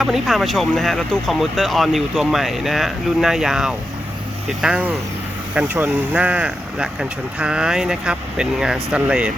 ครับวันนี้พามาชมนะฮะรถตู้คอมพิวเตอร์ออนนิวตัวใหม่นะฮะรุ่นหน้ายาว ติดตั้งกันชนหน้าและกันชนท้ายนะครับ เป็นงานสแตนเลส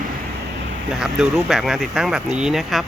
นะครับดูรูปแบบงานติดตั้งแบบนี้นะครับ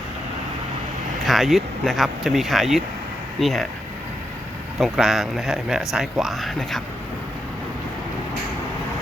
ขายึดนะครับจะมีขายึดนี่ฮะตรงกลางนะฮะเห็นไหมซ้ายขวานะครับ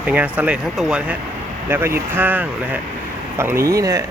เป็นงานสแตนเลสทั้งตัวนะฮะแล้วก็ยึดข้างนะฮะฝั่งนี้นะฮะ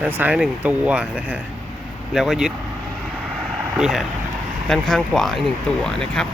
ด้านซ้ายหนึ่งตัวนะฮะแล้วก็ยึด นี่ฮะด้านข้างขวาอีกหนึ่งตัวนะครับ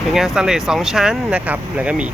เป็นงานสแตนเลสสองชั้นนะครับ แล้วก็มี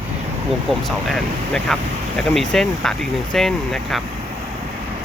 วงกลม 2 อันนะครับ แล้วก็มีเส้นตัดอีกหนึ่งเส้นนะครับ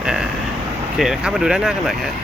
อ่าโอเคนะครับมาดูด้านหน้ากันหน่อยฮะ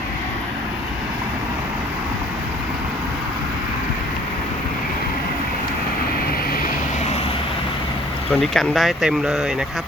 ตัวนี้กันได้เต็มเลยนะครับ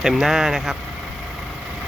เต็มหน้านะครับ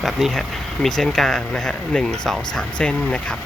แบบนี้ฮะมีเส้นกลางนะฮะหนึ่งสองสามเส้นนะครับ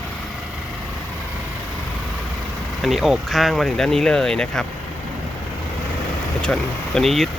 อันนี้โอบข้างมาถึงด้านนี้เลยนะครับกระชนตัวนี้ยึด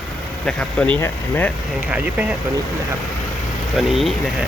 นะครับ ตัวนี้ฮะเห็นไหมฮะเห็นขายึดไหมฮะตัวนี้นะครับ ตัวนี้นะฮะ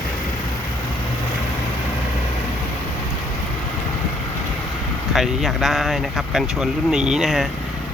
ใครอยากได้นะครับ กันชนรุ่นนี้นะฮะ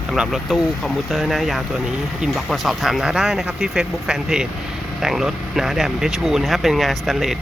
สำหรับรถตู้คอมพิวเตอร์หน้ายาวตัวนี้อินบ็อกมาสอบถามน้าได้นะครับ ที่ Facebook Fanpage แต่งรถนาแดมเพชรบูรณ์นะครับเป็นงานสแตนเลส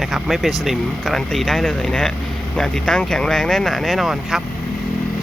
นะครับไม่เป็นสนิมการันตีได้เลยนะฮะงานติดตั้งแข็งแรงแน่นหนาแน่นอนครับ